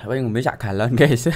Apa yang ngombe sak galon guys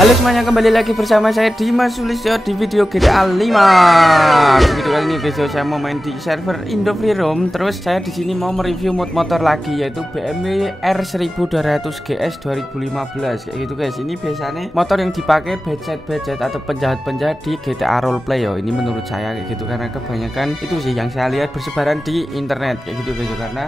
Halo semuanya kembali lagi bersama saya Dimas Sulisyo di video GTA 5 Video kali ini guys saya mau main di server Indo Free Roam. Terus saya di sini mau mereview mod motor lagi yaitu BMW R1200 GS 2015 kayak gitu guys. Ini biasanya motor yang dipakai budget-budget atau penjahat-penjahat di GTA Roleplay yo. Ini menurut saya kayak gitu. Karena kebanyakan itu sih yang saya lihat bersebaran di internet kayak gitu guys Karena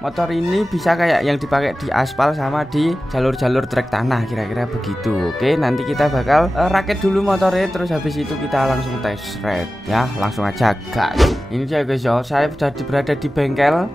motor ini bisa kayak yang dipakai di aspal sama di jalur-jalur trek tanah kira-kira begitu. Oke nanti kita bakal uh, rakit dulu motornya terus habis itu kita langsung test ride ya. Langsung aja gas ini dia guys ya. Saya sudah berada di bengkel.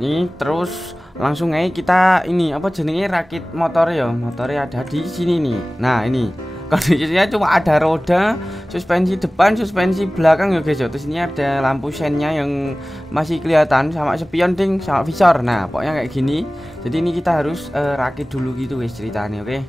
Ini terus langsung aja kita ini apa jenenge rakit motor ya. Motornya ada di sini nih. Nah ini. Kondisinya cuma ada roda suspensi depan suspensi belakang ya guys ya. Terus ini ada lampu sennya yang masih kelihatan sama spion ding sama visor. Nah pokoknya kayak gini. Jadi ini kita harus uh, rakit dulu gitu guys ceritanya oke? Okay?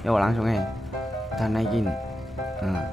Yo langsung aja kita naikin nah.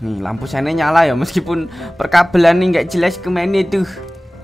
nih lampu sana nyala ya meskipun perkabelan nih nggak jelas ke mana tuh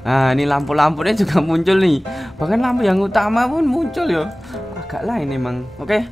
nah ini lampu-lampunya juga muncul nih. Bahkan lampu yang utama pun muncul ya. Agak lain emang. Oke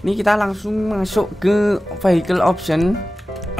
ini kita langsung masuk ke vehicle option.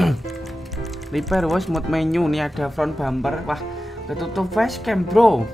Repair wash mode menu. Ini ada front bumper. Wah ketutup facecam bro.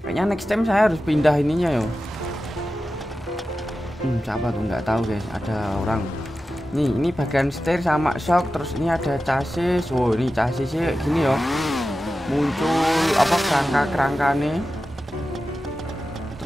Kayaknya next time saya harus pindah ininya ya hmm, siapa tuh? Nggak tahu guys. Ada orang. Nih ini bagian setir sama shock terus ini ada chassis wow ini chassisnya gini ya. Muncul apa kerangka kerangka nih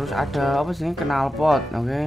terus ada apa sih knalpot oke. Okay.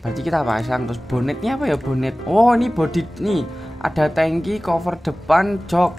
berarti kita pasang. Terus bonetnya apa ya bonet? Oh ini body nih. Ada tangki cover depan jok.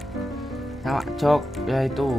Sama jok ya itu.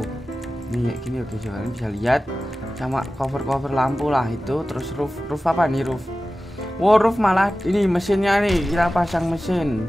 Nih gini oke. Okay, kalian bisa lihat. Sama cover cover lampu lah itu. Terus roof roof apa nih roof Roof malah ini mesinnya nih kita pasang mesin.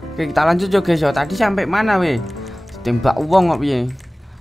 Oke kita lanjut juga guys ya tadi sampai mana weh tembak uang kok ya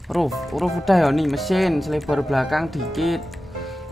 roof roof udah ya nih mesin. Selebar belakang dikit.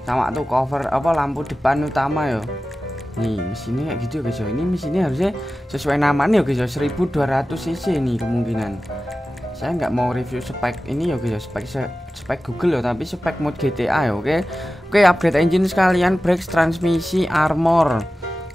Sama tuh cover apa lampu depan utama ya nih mesinnya kayak gitu guys ya ini mesinnya harusnya sesuai namanya ya guys ya 1200 cc nih kemungkinan saya nggak mau review spek ini ya guys ya. Spek spek Google ya tapi spek mod GTA ya oke? Oke upgrade engine sekalian brakes transmisi armor.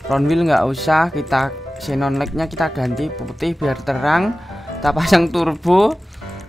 Front wheel nggak usah kita xenon nya kita ganti putih biar terang kita pasang turbo.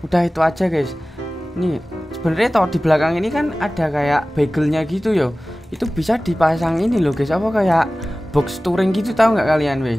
Udah itu aja guys. Nih sebenarnya tau di belakang ini kan ada kayak bagelnya gitu ya. Itu bisa dipasang ini loh guys. Apa kayak box touring gitu tahu nggak kalian weh?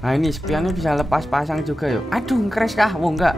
Nah ini spionnya bisa lepas pasang juga yo aduh crash kah? Oh enggak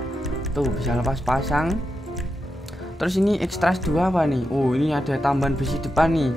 tuh bisa lepas pasang. Terus ini extras 2 apa nih? Oh ini ada tambahan besi depan nih.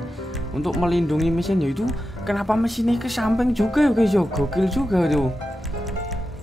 Untuk melindungi mesin ya itu kenapa mesin ini ke samping juga ya guys? Yo gokil juga tuh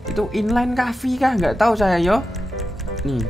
itu inline V kah? Nggak tahu saya yo nih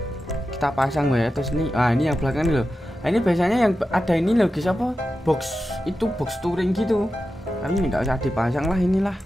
kita pasang ya terus ini ah ini yang belakang nih loh. Nah, ini biasanya yang ada ini loh guys apa? Box itu box touring gitu. Tapi nggak usah dipasang lah inilah.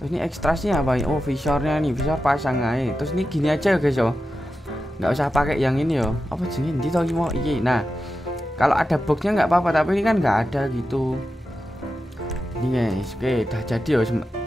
Terus ini ekstrasnya apa? Oh visornya nih visor pasang aja. Terus ini gini aja guys yo nggak usah pakai yang ini yo. Apa jenis ini tau mau iki. Nah kalau ada boxnya nggak apa-apa tapi ini kan nggak ada gitu. Ini guys oke udah jadi yo.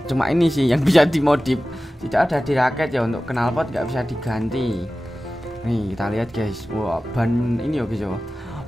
Cuma ini sih yang bisa dimodif. Tidak ada di raket ya untuk knalpot nggak bisa diganti. Nih kita lihat guys. Wah ban ini yo guys yo.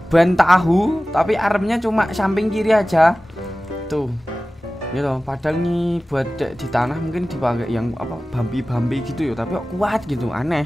Ban tahu tapi armnya cuma samping kiri aja. Tuh. Gitu padahal nih buat di tanah mungkin dipakai yang apa bambi-bambi gitu ya tapi kok kuat gitu aneh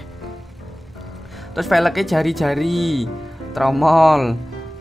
terus velgnya jari-jari. Tromol.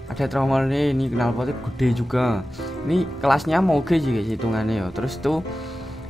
Ada tromol nih ini knalpotnya gede juga. Ini kelasnya moge juga hitungannya ya. Terus tuh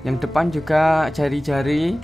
yang depan juga jari-jari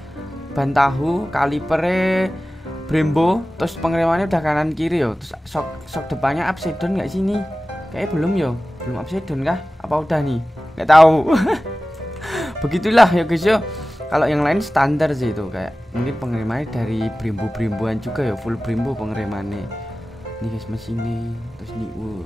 ban tahu kalipernya Brembo. Terus pengeremannya udah kanan kiri yo terus sok sok depannya upside down nggak sini kayak belum yo belum upside down kah? Apa udah nih? Nggak tahu. Begitulah ya guys yo kalau yang lain standar sih itu kayak mungkin pengeremannya dari Brembo Bremboan juga ya full Brembo pengeremannya ini guys mesinnya terus nih uh.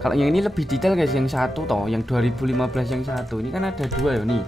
kalau yang ini lebih detail guys yang satu toh yang 2015 yang satu. Ini kan ada dua ya nih.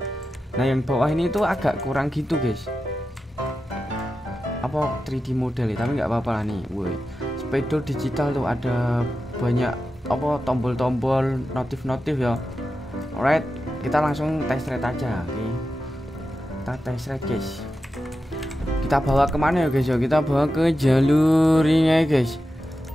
Nah yang bawah ini tuh agak kurang gitu guys. Apa 3D model tapi nggak apa-apa lah nih woi. Spedol digital tuh ada banyak apa tombol-tombol notif-notif ya. Alright kita langsung test rate aja. Oke. Kita test rate guys kita bawa ke mana ya guys ya? Kita bawa ke jalur ini ya guys.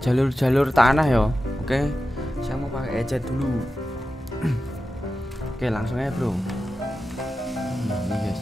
Jalur-jalur tanah ya. Oke okay. saya mau pakai eject dulu. Oke langsung aja bro. Hmm, ini guys.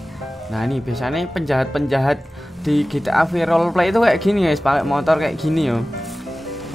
Nah ini biasanya penjahat-penjahat di GTA V roleplay itu kayak gini guys. Pakai motor kayak gini yo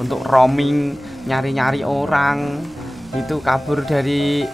untuk roaming nyari-nyari orang itu kabur dari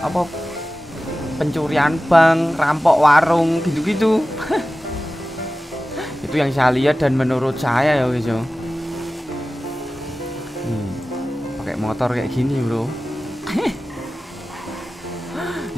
apa pencurian bank rampok warung gitu-gitu. Itu yang saya lihat dan menurut saya ya guys yo. Hmm, pakai motor kayak gini bro.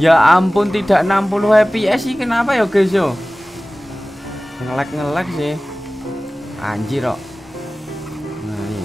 Ya ampun tidak 60 fps sih kenapa ya guys yo? Ngelek-ngelek sih. Anjir kok. Nah ini.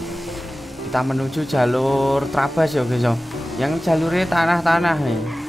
Kita menuju jalur trabas ya guys yo. Yang jalurnya tanah-tanah nih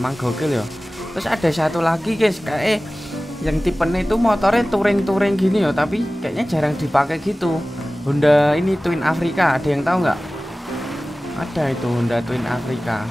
emang gokil ya. Terus ada satu lagi guys kayak yang tipenya itu motornya touring-touring gini ya tapi kayaknya jarang dipakai gitu. Honda ini Twin Africa ada yang tahu nggak? Ada itu Honda Twin Africa.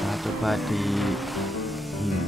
Nah, coba di hmm.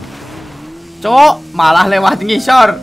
cok malah lewat ngisor.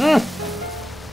Hmm.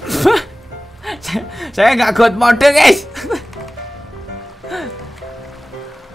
saya nggak god mode guys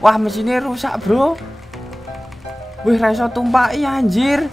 wah mesinnya rusak bro Wih, raiso tumpaki anjir.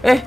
Eh.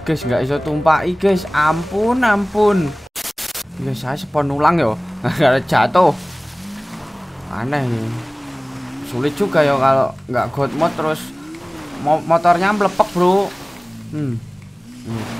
Guys, nggak iso tumpaki, guys. Ampun, ampun. Guys, saya sepon ulang yo. Nggak jatuh. Aneh ini. Sulit juga ya kalau nggak god mod terus motornya melepek, Bro. Hmm.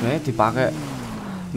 Ini dipakai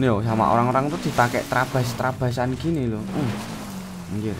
nih sama orang-orang tuh dipakai trabas-trabasan gini loh. Hmm. Anjir.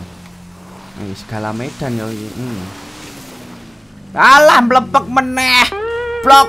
Nih, segala medan ya ini. Hmm. Alah melepek meneh. Blok.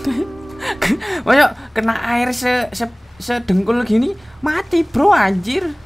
Masuk kena air se, se sedengkul gini mati, Bro, anjir.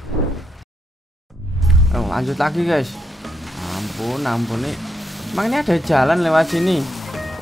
Oh, lanjut lagi, guys. Ampun, ampun nih. Emang ini ada jalan lewat sini?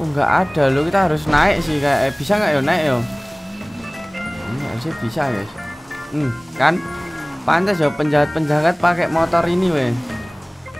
Oh, nggak ada loh. Kita harus naik sih kayak eh, bisa nggak ya naik ya? Ini harusnya bisa, guys. Hmm, kan? Pantas ya penjahat-penjahat pakai motor ini weh.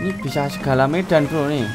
Ini bisa segala medan bro nih.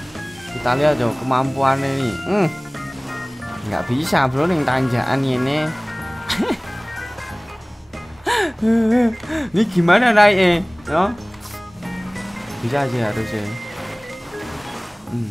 Kita lihat ya kemampuannya ini. Hmm. Nggak bisa bro nih tanjakan ini. ini gimana naiknya? No? Bisa sih harusnya. Hmm.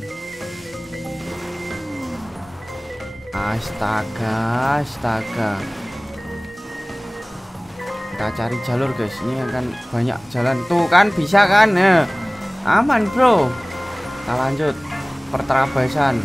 Astaga, astaga kita cari jalur guys. Ini akan banyak jalan. Tuh kan bisa kan? Ya aman bro. Kita lanjut. Perterabasan.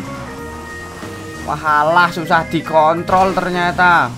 Wahalah susah dikontrol ternyata.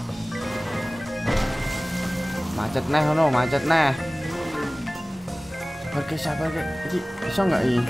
Macet nih no macet nih sabar guys sabar guys. Ini bisa nggak ini?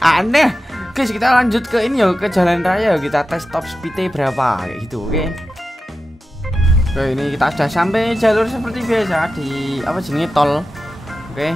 Aneh Guys, kita lanjut ke ini ya, ke jalan raya. Kita tes top speednya berapa kayak gitu, oke? Okay? Oke, ini kita sudah sampai jalur seperti biasa di apa jenis tol. Oke. Okay?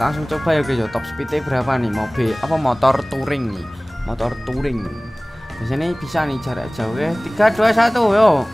langsung coba ya guys, top speednya berapa nih mobil apa motor touring nih. Motor touring. Di sini bisa nih jarak jauh ya. 3 2 1 yo.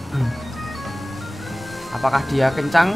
Apakah dia kencang?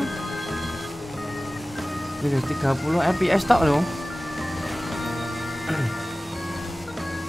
Ini 30 fps tok loh.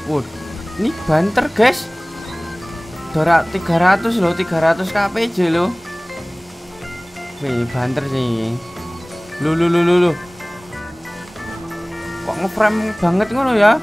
Wood. Ini banter, guys. Dora 300 loh, 300 kpj loh. Wih, banter sih. Lu lu lu lu lu. Kok ngeframe banget ngono ya?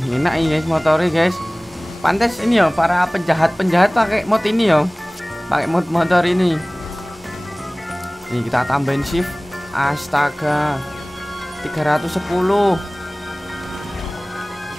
Enak ini guys motornya guys. Pantes ini ya para penjahat-penjahat pakai mod ini ya. Pakai mod motor ini. Ini kita tambahin shift. Astaga. 310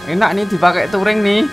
enak nih dipakai touring nih.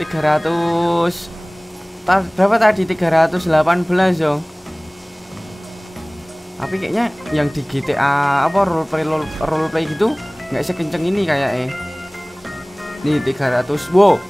300 berapa tadi? 318 yo. Tapi kayaknya yang di GTA apa roleplay roleplay gitu nggak sekenceng ini kayak eh nih 300 wow.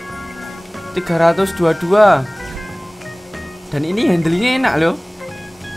322 dan ini handlingnya enak loh.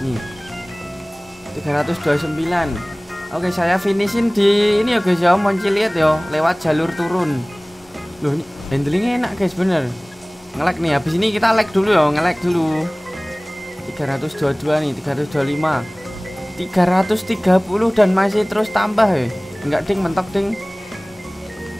Nih. 329 Oke saya finishin di ini ya guys ya. Lihat ya lewat jalur turun. Loh ini handlingnya enak guys bener. Ngelek nih habis ini kita lag dulu ya ngelek dulu. 322 nih 325 330 dan masih terus tambah ya. Enggak ding mentok ding.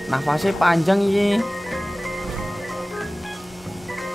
Nafasnya panjang ini.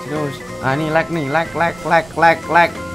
Terus. Ah ini lag nih lag lag lag lag lag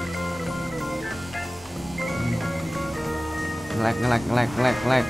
lag lag lag lag lag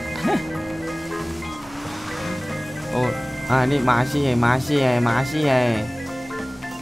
oh ah ini masih ya masih ya masih ya.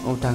Udah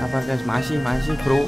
sabar guys masih masih bro.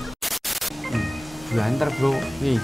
Banter bro. Nih.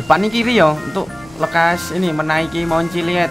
Depan ini kiri ya untuk lekas ini menaiki Monci lihat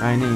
nah ini.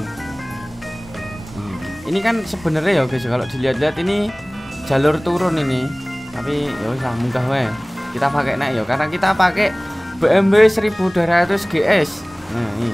Hmm. ini kan sebenarnya ya guys kalau dilihat-lihat ini jalur turun ini. Tapi ya usah munggah wae kita pakai naik ya karena kita pakai BMW 1200 GS nah ini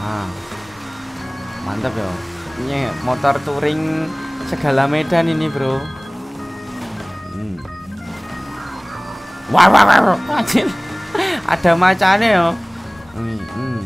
nah mantap ya ini motor touring segala medan ini bro Wah, wah, wah, Anjir. Ada macane yo. Hmm, hmm.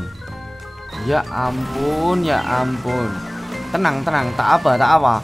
Ya ampun, ya ampun. Tenang, tenang, tak apa, tak apa.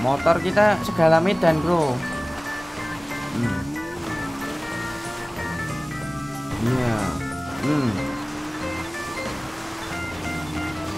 Motor kita segala medan, Bro. Iya. Hmm.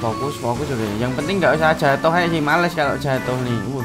Fokus, fokus oke. Yang penting nggak usah jatuh aja sih, males kalau jatuh nih. Uh.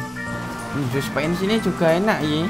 Hmm, suspensi ini juga enak ya.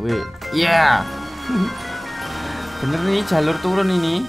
Wih, iya. Yeah. Bener nih jalur turun ini.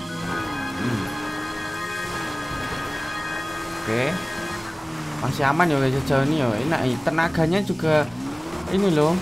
Hmm. Oke. Masih aman ya guys sejauh ini ya. Enak nih. Tenaganya juga ini loh.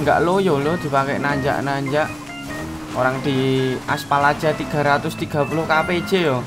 Enggak loyo loh dipakai nanjak-nanjak. Orang di aspal aja 330 kpj yo.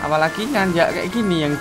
Apalagi nanjak kayak gini yang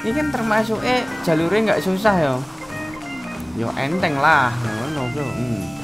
ini kan termasuk eh jalurnya nggak susah yo. Yo enteng lah, no, bro. Hmm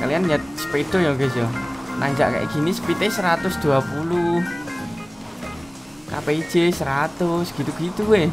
kalian lihat sepeda ya guys ya nanjak kayak gini speednya 120 KPJ 100 gitu-gitu weh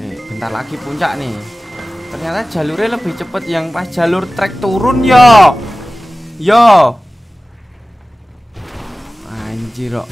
eh, bentar lagi puncak nih ternyata jalurnya lebih cepet yang pas jalur trek turun ya yo. Anjir kok.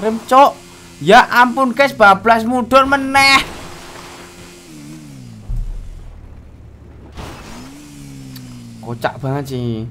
Rem cok. Ya ampun guys bablas mudun meneh. Kocak banget sih.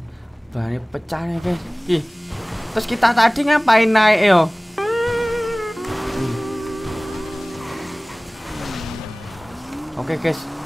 Bahannya pecah nih guys. Ih. terus kita tadi ngapain naik yo? Oke guys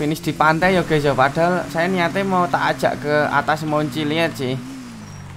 finish di pantai ya guys ya. Padahal saya niatnya mau tak ajak ke atas Monci lihat sih.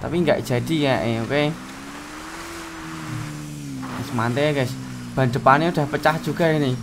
Tapi nggak jadi ya eh oke. Okay. mantai ya guys ban depannya udah pecah juga ini.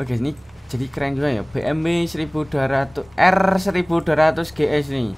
Oke okay, ini jadi keren juga ya. BMW 1200 R 1200 GS nih.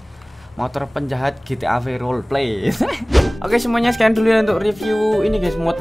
Motor penjahat GTA V roleplay. Oke semuanya sekian dulu ya untuk review ini guys mod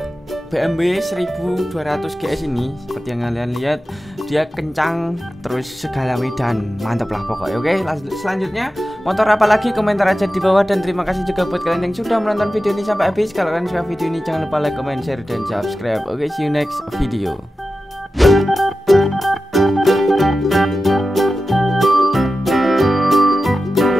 BMW 1200 GS ini seperti yang kalian lihat dia kencang terus segala medan. Mantap lah pokoknya oke? Selanjutnya motor apa lagi? Komentar aja di bawah dan terima kasih juga buat kalian yang sudah menonton video ini sampai habis. Kalau kalian suka video ini jangan lupa like comment share dan subscribe. Oke see you next video.